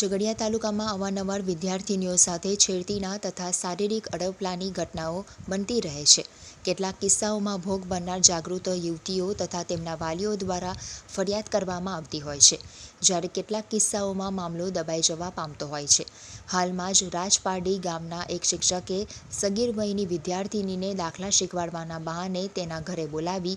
ઝઘડિયા તાલુકામાં અવારનવાર વિદ્યાર્થીનીઓ સાથે છેડતીના તથા શારીરિક અડપલાની ઘટનાઓ બનતી રહે છે. કેટલાક કિસ્સાઓમાં ભોગ બનનાર જાગૃત યુવતીઓ તથા તેમના વાલીઓ દ્વારા ફરિયાદ કરવામાં આવતી હોય છે, જ્યારે કેટલાક કિસ્સાઓમાં મામલો દબાઈ જવા પામતો હોય છે. હાલમાં જ રાજપારડી ગામના એક શિક્ષકે સગીર વયની વિદ્યાર્થિનીને દાખલા શીખવાડવાના બહાને તેના ઘરે બોલાવી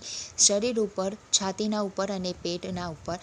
શરીર ઉપર, છાતીના ઉપર અને પેટના ઉપર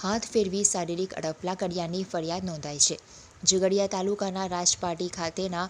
હાથ ફેરવી શારીરિક અડપલા કર્યાની ફરિયાદ નોંધાઈ છે. ઝઘડિયા તાલુકાના રાજપારડી ખાતેના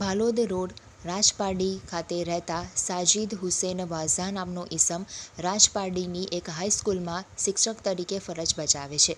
ભાલોદ રોડ રાજપારડી ખાતે રહેતા સાજિદ હુસેન વાઝા નામનો ઈસમ રાજપારડીની એક હાઈસ્કૂલમાં શિક્ષક તરીકે ફરજ બજાવે છે.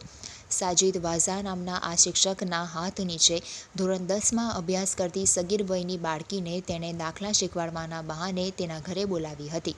સાજિદ વાઝા નામના આ શિક્ષકના હાથ નીચે ધોરણ દસમાં અભ્યાસ કરતી સગીર વયની બાળકીને તેણે દાખલા શીખવાડવાના બહાને તેના ઘરે બોલાવી હતી.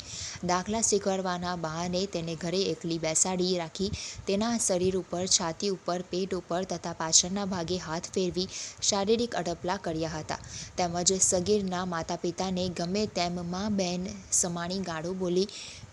દાખલા શીખવાડવાના બહાને તેને ઘરે એકલી બેસાડી રાખી તેના શરીર ઉપર, છાતી ઉપર, પેટ ઉપર તથા પાછળના ભાગે હાથ ફેરવી શારીરિક અડપલા કર્યા હતા. તેમજ સગીરના માતા પિતાને ગમે તેમ મા બહેન સમાણી ગાળો બોલી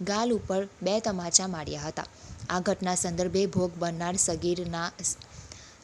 ગાલ ઉપર બે તમાચા માર્યા હતા. આ ઘટના સંદર્ભે ભોગ બનનાર સગીરના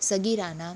સગીરાના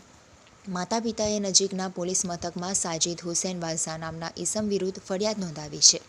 માતા પિતાએ નજીકના પોલીસ મથકમાં સાજિદ હુસેન વાઝા નામના ઈસમ વિરુદ્ધ ફરિયાદ નોંધાવી છે.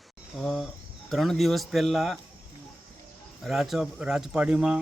ત્રણ દિવસ પહેલાં રાજ રાજપાડીમાં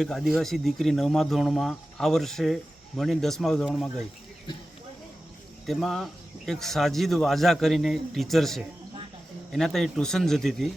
એક આદિવાસી દીકરી નવમા ધોરણમાં આ વર્ષે ભણી દસમા ધોરણમાં ગઈ. તેમાં એક સાજિદ વાઝા કરીને ટીચર છે. એના ત્યાં ટ્યુશન જતી હતી.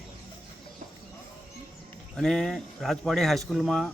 અને રાજપાડી હાઈસ્કૂલમાં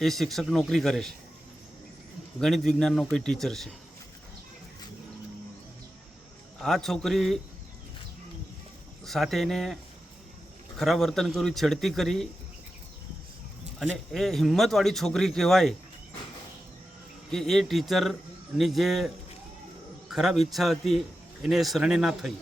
એ શિક્ષક નોકરી કરે છે. ગણિત વિજ્ઞાનનો કોઈ ટીચર છે. આ છોકરી સાથે એને ખરાબ વર્તન કર્યું, છેડતી કરી અને એ હિંમતવાળી છોકરી કહેવાય કે એ ટીચરની જે ખરાબ ઈચ્છા હતી એને શરણે ના થઈ.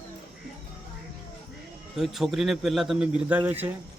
તો એ છોકરીને પહેલાં તમે બિરદાવે છે.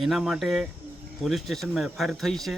એના માટે પોલીસ સ્ટેશનમાં એફઆઈઆર થઈ છે.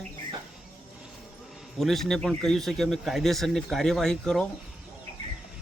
પોલીસને પણ કહ્યું છે કે અમે કાયદેસરની કાર્યવાહી કરો.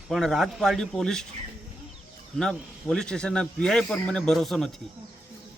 પણ રાજપારડી પોલીસના પોલીસ સ્ટેશનના પીઆઈ પર મને ભરોસો નથી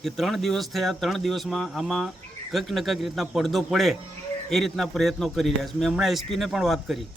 કે ત્રણ દિવસ થયા, ત્રણ દિવસમાં આમાં કંઈક ને કંઈક રીતના પડદો પડે એ રીતના પ્રયત્નો કરી રહ્યા છે. મેં હમણાં એસપીને પણ વાત કરી.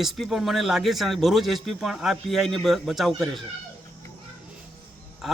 એસપી પણ મને લાગે છે ભરૂચ એસપી પણ આ પીઆઈને બચાવ કરે છે.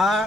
આ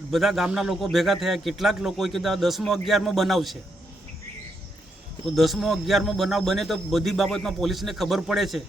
બધા ગામના લોકો ભેગા થયા, કેટલાક લોકોએ કીધું દસમો અગિયારમો બનાવ છે. તો દસમો અગિયારમો બનાવ બને તો બધી બાબતમાં પોલીસને ખબર પડે છે.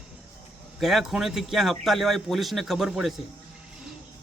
કયા ખૂણેથી ક્યાં હપ્તા લેવાય પોલીસને ખબર પડે છે.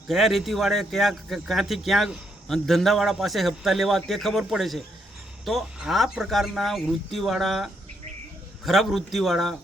કયા રીતિવાળે કયા ક્યાંથી ક્યાં ધંધાવાળા પાસે હપ્તા લેવા તે ખબર પડે છે. તો આ પ્રકારના વૃત્તિવાળા, ખરાબ વૃત્તિવાળા,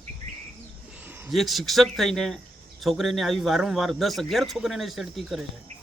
જે શિક્ષક થઈને છોકરીને આવી વારંવાર દસ અગિયાર છોકરીને છેડતી કરે છે.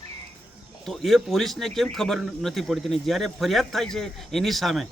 તો એ પોલીસને કેમ ખબર નથી પડતી ને જ્યારે ફરિયાદ થાય છે એની સામે,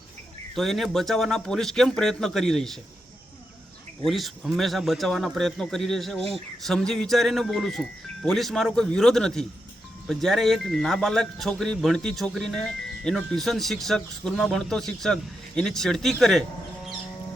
તો એને બચાવવાના પોલીસ કેમ પ્રયત્ન કરી રહી છે? પોલીસ હંમેશા બચાવવાના પ્રયત્નો કરી રહી છે. હું સમજી વિચારીને બોલું છું, પોલીસ મારો કોઈ વિરોધ નથી. પણ જ્યારે એક નાબાલક છોકરી, ભણતી છોકરીને એનો ટ્યુશન શિક્ષક, સ્કૂલમાં ભણતો શિક્ષક એને છેડતી કરે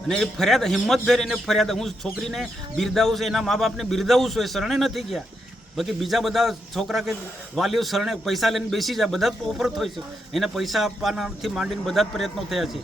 અને એ ફરિયાદ હિંમતભેર એને ફરિયાદ, હું છોકરીને બિરદાવું છું, એના મા બાપને બિરદાવું છું, એ શરણે નથી ગયા. બાકી બીજા બધા છોકરા કે વાલીઓ શરણે પૈસા લઈને બેસી જાય, બધા જ ઓફર હોય છે એને પૈસા આપવાનાથી માંડીને બધા જ પ્રયત્નો થયા છે.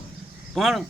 પણ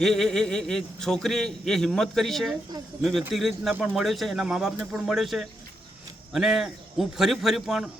એ એ એ એ છોકરી એ હિંમત કરી છે. મેં વ્યક્તિગત રીતના પણ મળ્યો છે, એના મા બાપને પણ મળ્યો છે. અને હું ફરી ફરી પણ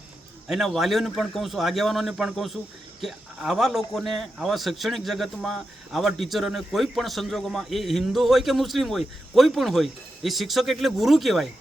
એના વાલીઓને પણ કહું છું, આગેવાનોને પણ કહું છું કે આવા લોકોને, આવા શૈક્ષણિક જગતમાં, આવા ટીચરોને કોઈ પણ સંજોગોમાં, એ હિન્દુ હોય કે મુસ્લિમ હોય, કોઈ પણ હોય, એ શિક્ષક એટલે ગુરુ કહેવાય.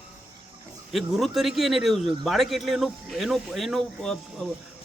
એ ગુરુ તરીકે એને રહેવું જોઈએ. બાળક એટલે એનું એનું એનું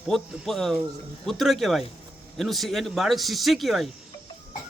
પોત પુત્ર કહેવાય. એનું એનું બાળક શિષ્ય કહેવાય.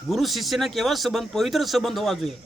ગુરુ શિષ્યના કેવા સંબંધ, પવિત્ર સંબંધ હોવા જોઈએ.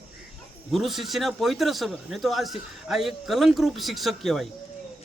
ગુરુ શિષ્યના પવિત્ર સંબંધ, નહીં તો આ આ એક કલંકરૂપ શિક્ષક કહેવાય.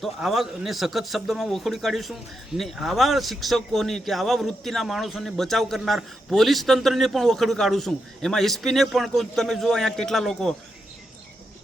તો આવા, ને સખત શબ્દોમાં વખોડી કાઢીશું. ને આવા શિક્ષકોની કે આવા વૃત્તિના માણસોને બચાવ કરનાર પોલીસ તંત્રને પણ વખોડી કાઢું છું. એમાં એસપીને પણ કહું તમે જુઓ અહીંયા કેટલા લોકો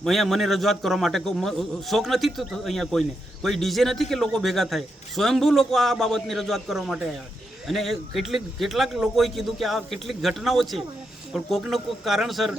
અહીંયા મને રજૂઆત કરવા માટે શોખ નથી અહીંયા કોઈને. કોઈ ડીજે નથી કે લોકો ભેગા થાય. સ્વયંભૂ લોકો આ બાબતની રજૂઆત કરવા માટે આવ્યા અને કેટલીક, કેટલાક લોકોએ કીધું કે આ કેટલીક ઘટનાઓ છે. પણ કોઈકને કોઈક કારણસર,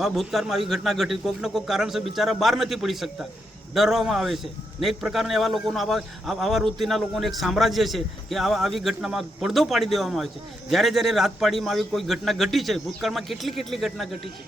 આ ભૂતકાળમાં આવી ઘટના ઘટી. કોઈકને કોઈક કારણસર બિચારા બહાર નથી પડી શકતા. ડરવામાં આવે છે. ને એક પ્રકારના એવા લોકોનો આવા આવા વૃત્તિના લોકોને એક સામ્રાજ્ય છે કે આવા, આવી ઘટનામાં પડદો પાડી દેવામાં આવે છે. જ્યારે જ્યારે રાતપાડીમાં આવી કોઈ ઘટના ઘટી છે, ભૂતકાળમાં કેટલી કેટલી ઘટના ઘટી છે.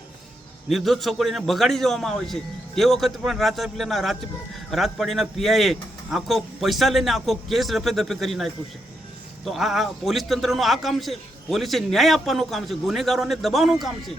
નિર્દોષ છોકરીને બગાડી દેવામાં આવે છે. તે વખતે પણ રાજપાડીના રાજ રાજપાડીના પીઆઈએ આખો પૈસા લઈને આખો કેસ રફે દફે કરી નાખ્યો છે. તો આ આ પોલીસ તંત્રનું આ કામ છે. પોલીસે ન્યાય આપવાનું કામ છે. ગુનેગારોને દબાવવાનું કામ છે.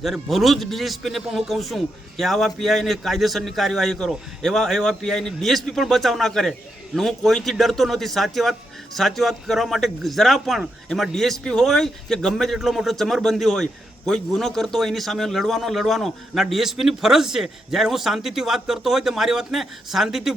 જ્યારે ભરૂચ ડીએસપીને પણ હું કહું છું કે આવા પીઆઈને કાયદેસરની કાર્યવાહી કરો. એવા એવા પીઆઈને ડીએસપી પણ બચાવ ના કરે. ને હું કોઈથી ડરતો નથી. સાચી વાત સાચી વાત કરવા માટે જરા પણ એમાં ડીએસપી હોય કે ગમે તેટલો મોટો ચમરબંધી હોય. કોઈ ગુનો કરતો હોય, એની સામે લડવાનો લડવાનો. ના, ડીએસપીની ફરજ છે. જ્યારે હું શાંતિથી વાત કરતો હોય, તો મારી વાતને શાંતિથી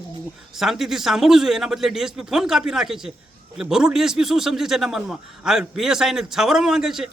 શાંતિથી સાંભળવું જોઈએ. એના બદલે ડીએસપી ફોન કાપી નાખે છે. એટલે ભરૂચ ડીએસપી શું સમજે છે એના મનમાં? આ પીએસઆઈને છાવરવા માંગે છે?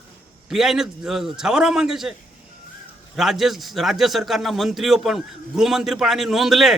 પીઆઈને છાવરવા માંગે છે? રાજ્ય રાજ્ય સરકારના મંત્રીઓ પણ, ગૃહમંત્રી પણ આની નોંધ લે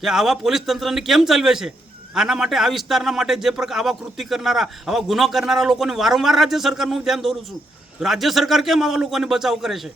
કે આવા પોલીસ તંત્રને કેમ ચલવે છે? આના માટે, આ વિસ્તારના માટે જે પ્રકાર, આવા કૃતિ કરનારા, આવા ગુનો કરનારા લોકોને વારંવાર રાજ્ય સરકારનું ધ્યાન દોરું છું. રાજ્ય સરકાર કેમ આવા લોકોને બચાવ કરે છે?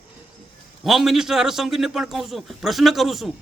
હોમ મિનિસ્ટર હર્ષ સંઘવીને પણ કહું છું, પ્રશ્ન કરું છું.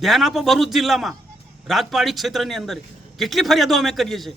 ધ્યાન આપો ભરૂચ જિલ્લામાં, રાજપાડી ક્ષેત્રની અંદર. કેટલી ફરિયાદો અમે કરીએ છીએ?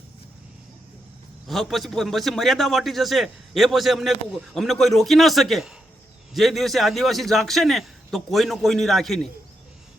હવે પછી પછી મર્યાદા વાટી જશે, એ પછી અમને અમને કોઈ રોકી ના શકે. જે દિવસે આદિવાસી જાગશે ને, તો કોઈનું કોઈની રાખી નહીં.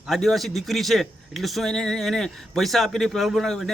આદિવાસી દીકરી છે, એટલે શું એને એને પૈસા આપીને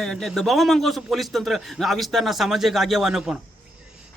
એને દબાવવા માંગો છો પોલીસ તંત્ર? આ વિસ્તારના સામાજિક આગેવાનો પણ.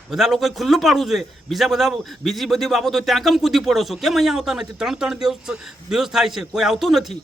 બધા લોકોએ ખુલ્લું પાડવું જોઈએ. બીજા બધા બીજી બધી બાબતો ત્યાં કેમ કૂદી પડો છો? કેમ અહીંયા આવતા નથી? ત્રણ ત્રણ દિવસ દિવસ થાય છે. કોઈ આવતું નથી.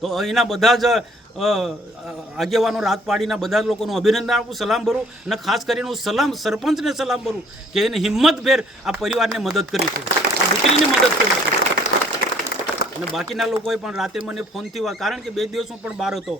તો અહીંના બધા જ આગેવાનો રાત પાડીના બધા લોકોનું અભિનંદન આપું, સલામ ભરું અને ખાસ કરીને હું સલામ, સરપંચને સલામ ભરું કે એને હિંમતભેર આ પરિવારને મદદ કરી છે. આ દીકરીને મદદ કરી છે. અને બાકીના લોકોએ પણ રાતે મને ફોનથી કારણ કે બે દિવસ હું પણ બહાર હતો.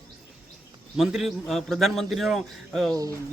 મંત્રી પ્રધાનમંત્રીનો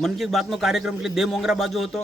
મન કી બાતનો કાર્યક્રમ એટલે દે મોંગરા બાજુ હતો.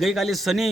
ગઈકાલે શનિ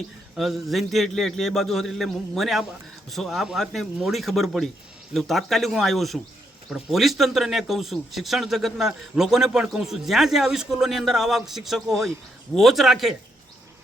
જયંતિ એટલે એટલે એ બાજુ હતી. એટલે મને આ વાતની મોડી ખબર પડી. એટલે તાત્કાલિક હું આવ્યો છું. પણ પોલીસ તંત્રને કહું છું, શિક્ષણ જગતના લોકોને પણ કહું છું, જ્યાં જ્યાં આવી સ્કૂલોની અંદર આવા શિક્ષકો હોય, વોચ રાખે.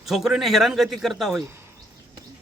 છોકરીને હેરાનગતિ કરતા હોય.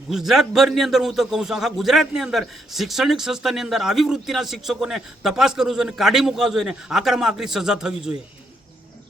ગુજરાતભરની અંદર હું તો કહું છું, આખા ગુજરાતની અંદર શૈક્ષણિક સંસ્થાની અંદર આવી વૃત્તિના શિક્ષકોને તપાસ કરવું જોઈએ કાઢી મૂકવા જોઈએ આકરામાં આકરી સજા થવી જોઈએ.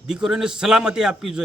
દીકરીઓને સલામતી આપવી જોઈએ.